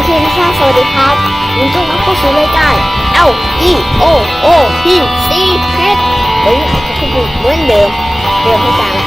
อเคนะคะสวัสดีครับยินดีต้อนรับเข้าสู่รายการ L E O O P C H เฮ้ยจะพูดเหมือนเดิมเดิมให้จางแหละ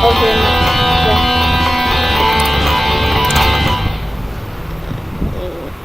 โอเคมา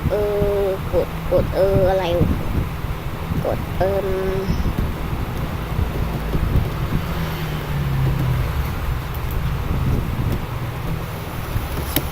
เออกดกดเอออะไรกดเอิม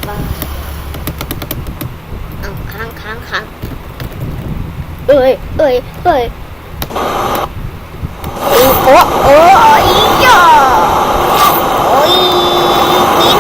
บ้าเอาค้างครับ เอ้ย เอ้ย เอ้ยโอ้โอ้โอ้ยย่าโอ้ยกิน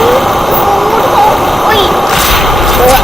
โอ้ยโอ้ย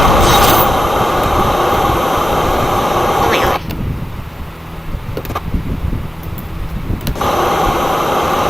เอาใหม่เอาใหม่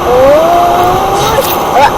โอ้ยเออ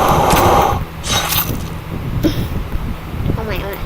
เอาใหม่เอาใหม่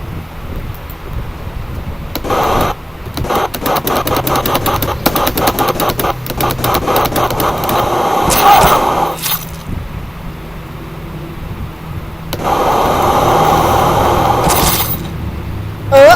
เออ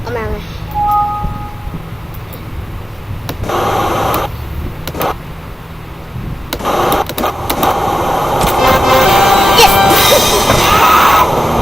เอามาเลย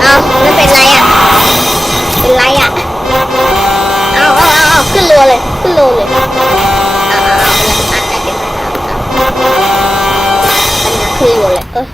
เอาไม่เป็นไรอะ เป็นไรอะ เอาเอาเอา เอาขึ้นรัวเลยขึ้นรัวเลยเอาเอาเอาเป็นไรอันได้เป็นไรเอาเอาอันนี้ขึ้นรัวเลยเออ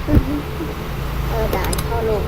เออด่านเข้าลูก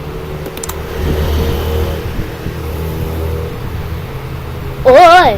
โอ้ย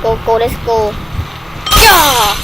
โกโก้ let's go ย่า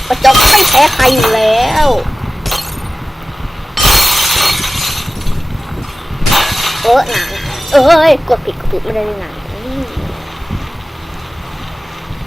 กระจกไม่แพ้ใครอยู่แล้วเออหนาเอ้ย กดผิดกดผิดไม่ได้หนา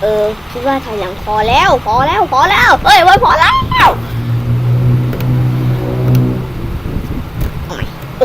อืมเออคิดว่าถอยหลังพอแล้ว พอแล้วพอแล้วเฮ้ยว้ยพอแล้ว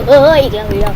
เอออีกแล้วอีกแล้ว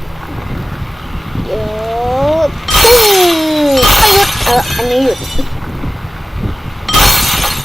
เดี๋ยวปุ้งไม่หยุดเอออันนี้หยุด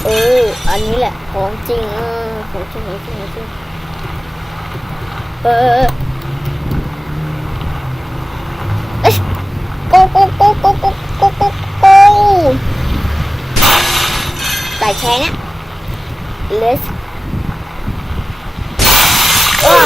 เอออันนี้แหละของจริงเออของจริงของจริงของจริงเออเอ้โกโกโกโกโกโกโก โกไก่แช่เนี่ย let's ว้า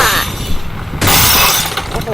โอ้โห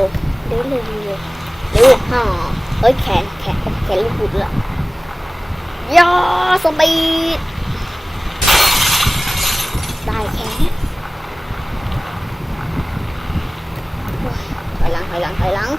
เร็วเร็วเร็วเร็วฮ่าเอ้ยแขนแขนแขนลูกบุดละย่าสปีดได้แค่เนี้ยโอ้ยถอยหลังถอยหลังถอยหลัง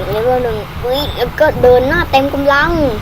Dia belum kuih dekat dona tem kumlang.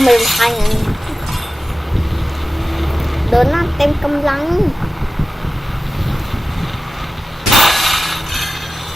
Belum hanya. Dona tem kumlang.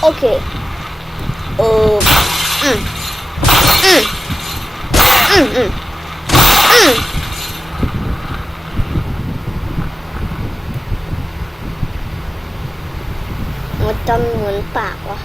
Okay. Oh. Uh, mm. Mm. Mm. Mm. Mm. จนเหมือนปากวะ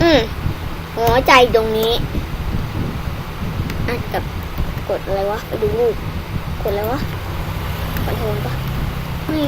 อืมหัวใจตรงนี้อาจจะกดอะไรวะ ไปดูรูป กดอะไรวะคอนโทรลปะนี่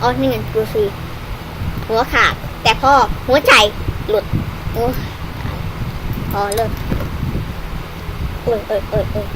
อ๋อนี่ไงตัวซีหัวขาด แต่พ่อหัวใจหลุดโอ้ยพอเลิกเอ้เอ้เอ้ยเอ้ย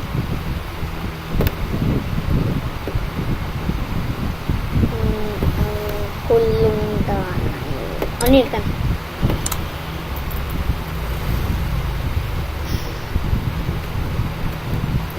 คุณลุงตาไหนเอานี่กัน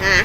อะ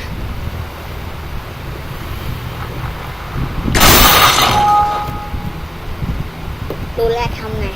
ดูแลทำไง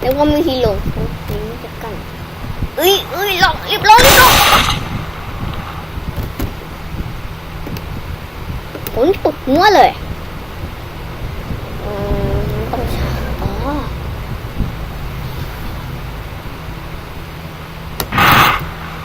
แล้วก็มีทีลงนี่จะกันเอ้ยเอ้ยหลอกรีบลงรีบลง นตกหัวเลยอต้องใช้อ๋อ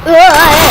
เออเออเออ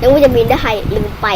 นึกว่าจะบินได้ลืมไป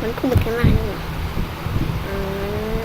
มันคู่มันข้างหน้านี่หว่าอืม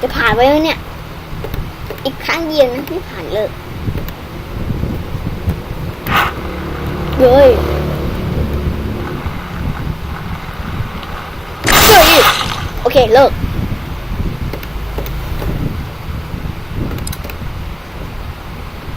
จะผ่านไปไหมเนี่ย อีกครั้งเดียวนะไม่ผ่านเลย เฮ้ยเฮ้ยโอเค เลิก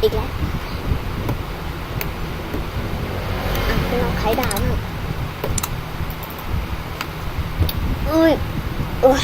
อีกแล้วอะเป็นองไข่ดาวมั่งเอ้ยโอ้ย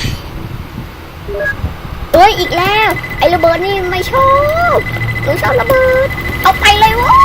เอ้ย อีกแล้ว ไอ้ระเบิดนี่ไม่ชอบหนูชอบระเบิด เอาไปเลยวะ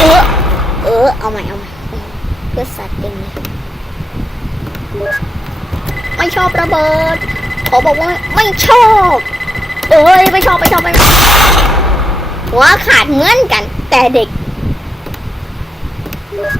เออ เออ เอาใหม่เอาใหม่เพื่อสัตว์เองเลยไม่ชอบระเบิด ขอบอกว่าไม่ชอบเอ้ยไม่ชอบไม่ชอบไม่ชอบหัวขาดเหมือนกัน แต่เด็ก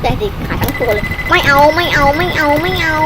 แต่เด็กขาดทั้งตัวเลย ไม่เอาไม่เอาไม่เอาไม่เอา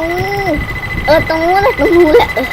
เออตรงนู้นแหละตรงนู้นแหละเออ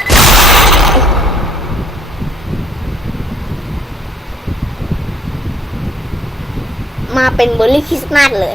มาเป็นเบอร์รี่คริสต์มาสเลย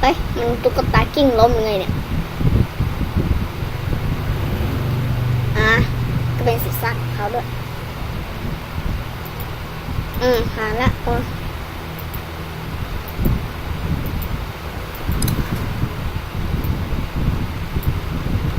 เฮ้ยมันตุ๊กตากิ้งล้มยังไงเนี่ย อะ ก็เป็นสีสักเขาด้วย อืม หาละโอ้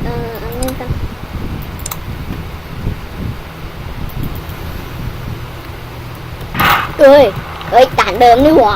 เอออันนี้กัน เอ้ยด่านเดิมนี่หว่า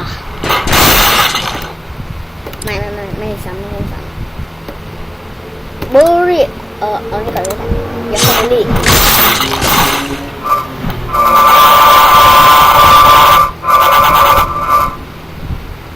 ไม่ไม่ไม่ไม่ได้ซ้ำไม่ซ้ำบูรีเออเอานี่ก่อนเลยกันอย่าเข้าบูรี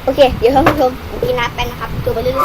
โอเค เดี๋ยวท่านผู้ชมผมกินน้ำไปนะครับตัวไปเรื่อย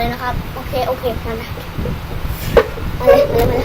เลยนะครับ โอเค โอเคมาเลยมาเลยมาเลยมาเลย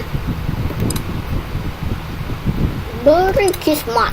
เบอร์รี่คริสมา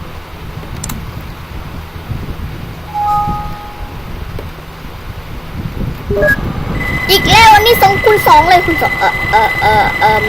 อีกแล้วอันนี้ส่งคุณสองเลยคุณสองเออเออเออเอม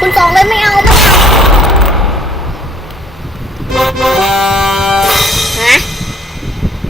คุณสองเลยไม่เอาไม่เอาฮะ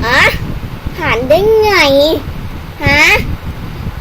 ฮะผ่านได้ไง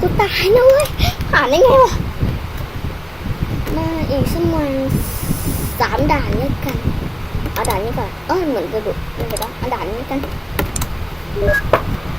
กูตายนะเว้ยผ่านได้ไงวะมาอีกสักวันสามด่านแล้วกันเอาด่านนี้ก่อนเอ้ยเหมือนจะดุไม่เป็นไรเอาด่านนี้กัน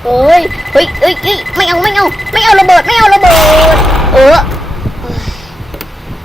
เฮ้ยเฮ้ยเฮ้ยเฮ้ยไม่เอาไม่เอาไม่เอาระเบิดไม่เอาระเบิด เออ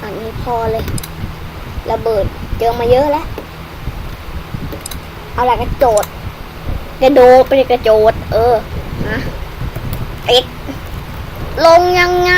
อันนี้พอเลย ระเบิดเจอมาเยอะแล้วเอาอะไรกระโจดกระโดดไปกระโจดเออฮะเอ็ด ลงยังไง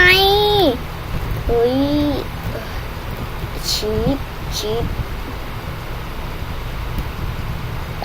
เฮ้ยชีดชีด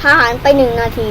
ผ่านไปหนึ่งนาที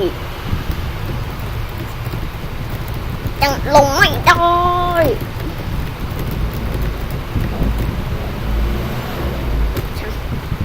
ยังลงไม่ได้ช่าง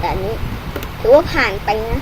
แต่นี้ถือว่าผ่านไปนะ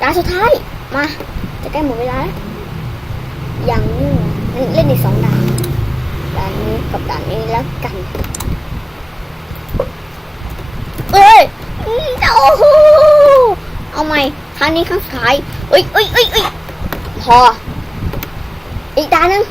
ด่าสุดท้าย มา จะใกล้หมดเวลาแล้วยังนี่เล่นอีกสองดาน ด่านนี้กับด่านนี้แล้วกัน เอ้ยอืมโอ้โหเอาใหม่ครั้งนี้ครั้งสุดท้ายเอ้ยเอ้ยเอ้ยเอ้ยพออีกด่านหนึง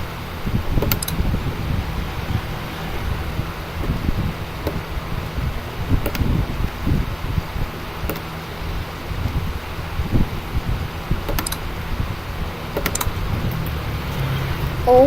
โอ้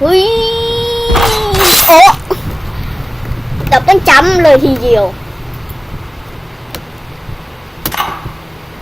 เฮ้ยโอ้ ดับต้องจำเลยทีเดียว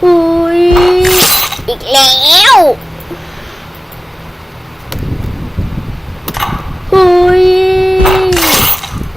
เฮ้ยอีกแล้วเฮ้ย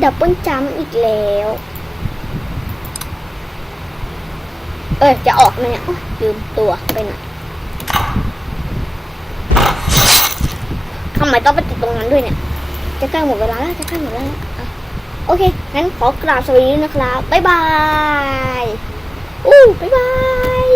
ดับเบิลจัมอีกแล้ว เออจะออกไหมเนี่ยยืมตัวไปหน่อยทำไมต้องไปติดตรงนั้นด้วยเนี่ย จะใกล้หมดเวลาแล้วจะใกล้หมดเวลาแล้ว โอเค งั้นขอกราบสวัสดีนะครับ บ๊ายบาย อู้บ๊ายบาย